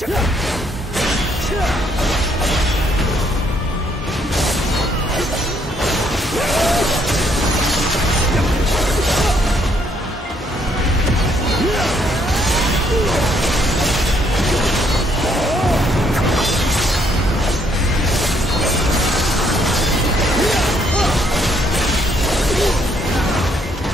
Chuck! Chuck!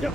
Yep.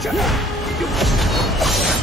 Gotcha.